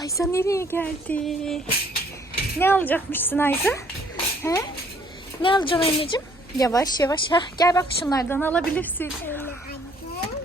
Ayza nereye geldi? Ne alacakmışsın Ayza? He? Ne alacaksın anneciğim? Yavaş yavaş. Heh, gel bak şunlardan alabilirsin.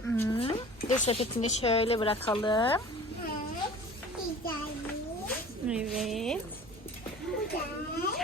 Hmm. Bir sepetini şöyle bırakalım. Evet.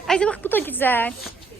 Ayza bak bu da güzel.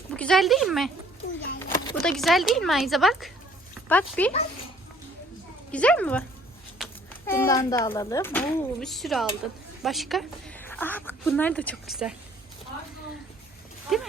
Bu güzel değil mi? Bu da güzel değil mi Ayza bak? Bak bir. Güzel mi bu? Bundan da alalım. Oo, bir sürü aldın. Başka? Aa bak bunlar da çok güzel. Değil mi?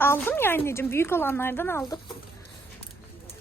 Aldım ya anneciğim. Büyük olanlardan aldım.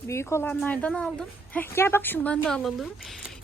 Büyük olanlardan aldım. Heh, gel bak şundan da alalım.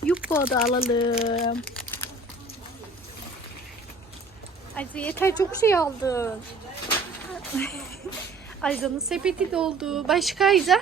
Yuppa da alalım. Ayza yeter çok şey aldın. Ayza'nın sepeti doldu. Başka Ayza?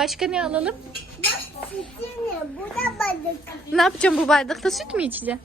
Başka ne alalım? Bak. Bu da balık. Ne yapacağım bu bardakta süt mü içeceğim?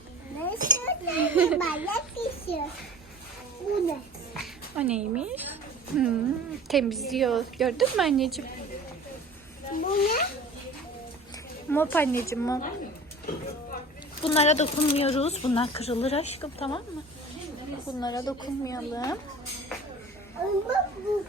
Bu ne? O neymiş? Hmm, temizliyor. Gördün mü anneciğim? Bu ne? Mop anneciğim mop. Bunlara dokunmuyoruz. Bunlar kırılır aşkım tamam mı? Bunlara dokunmayalım. Bak bu.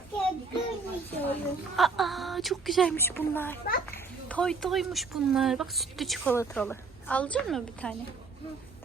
Aa çok güzelmiş bunlar. Bak. Toy toymuş bunlar. Bak sütlü çikolatalı. Alacak mı bir tane?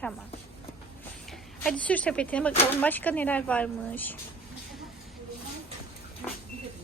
Tamam. Hadi sür sepetine bakalım başka neler varmış.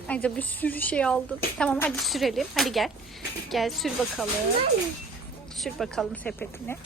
Ayda bir sürü şey aldım. Tamam hadi sürelim. Hadi gel. Gel sür bakalım. Sür bakalım sepetine.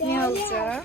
Ne alacağım?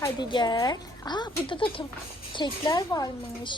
Hadi gel. Aa burada da ke- kekler varmış.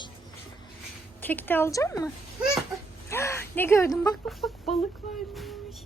Kek de alacak mı? ne gördüm? Bak bak bak balık varmış.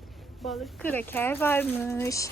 Balık kraker varmış.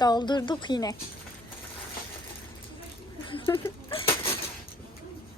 Doldurduk yine.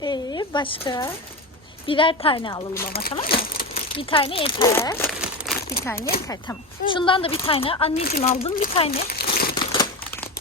Ee, başka? Birer tane alalım ama tamam mı? Bir tane yeter. Bir tane yeter tamam. Şundan da bir tane. Anneciğim aldım bir tane.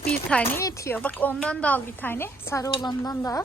Bir tane yetiyor. Bak ondan da al bir tane. Sarı olandan da al.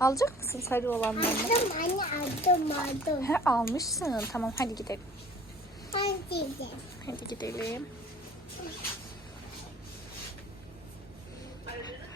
Alacak mısın sarı olandan da? Aldım anne aldım aldım. He, almışsın. Tamam hadi gidelim. Hadi de. Hadi gidelim.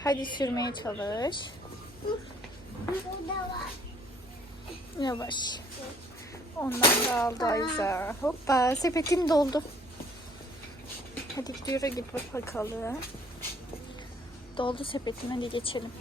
Hadi sürmeye çalış. Burada var. Yavaş. Ondan da aldı Ayza. Hoppa sepetin doldu. Hadi gidiyor bak bakalım. Doldu sepetim hadi geçelim.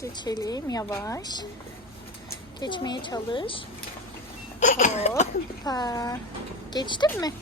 Geçelim yavaş. Geçmeye çalış. Hoppa. Geçtin mi?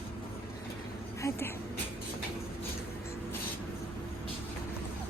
Hadi.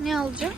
Ne alacağım?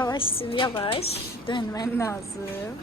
Yavaş sür yavaş. Dönmen lazım.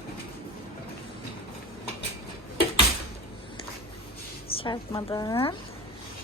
Çarpmadan.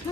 Hı.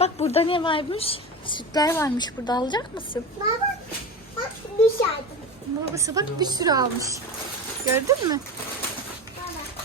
Bak burada ne varmış? Sütler varmış burada alacak mısın? Baba bak dışarıda. Babası bak bir sürü almış. Gördün mü? Baba.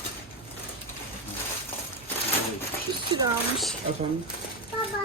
Bir sürü almış. Efendim? Baba.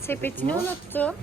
Sepetini unuttun.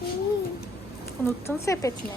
Hmm. Unuttun sepetini.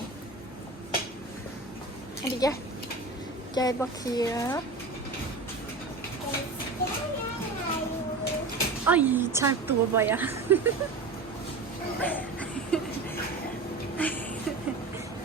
Hadi gel. Gel bakayım. Ay çarptı babaya.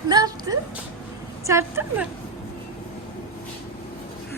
ne yaptın? Çarptın mı?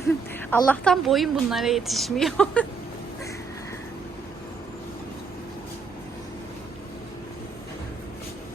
Allah'tan boyun bunlara yetişmiyor.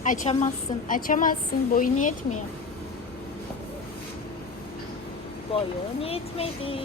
açamazsın, açamazsın. Boyun yetmiyor. Boyun yetmedi.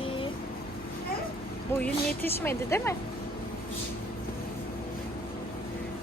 Boyun yetişmedi değil mi?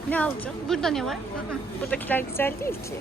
Ne alacağım? Burada ne var? Buradakiler güzel değil ki.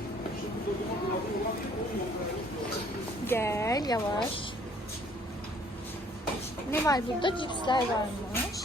Gel yavaş. Ne var burada? Cipsler varmış.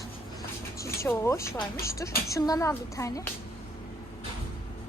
Çiçoş varmış. Dur. Şundan al bir tane.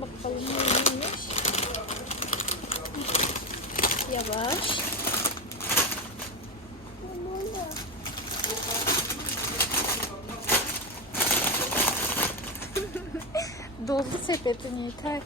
Bakalım neymiş. Yavaş. Doldu sepetin yeter.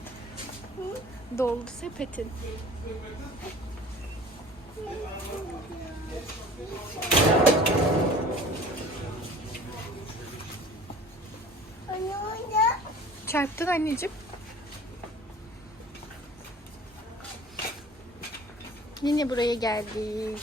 Doldu sepetin. Çarptın anneciğim. Yine buraya geldik.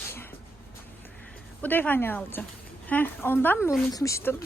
Bu defa ne alacağım? Heh, ondan mı unutmuştun?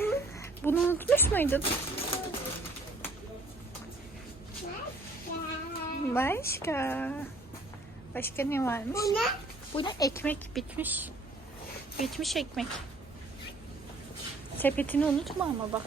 Bunu unutmuş muydun? Başka. Başka ne varmış? Bu ne? Bu ne? Ekmek bitmiş. Bitmiş ekmek. Sepetini unutma ama bak.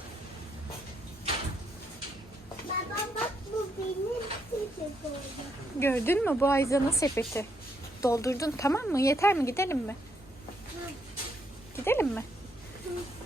Baba bak bu benim oldu. Gördün mü bu Ayza'nın sepeti? Doldurdun tamam mı? Yeter mi? Gidelim mi? Gidelim mi?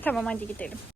Tamam hadi gidelim.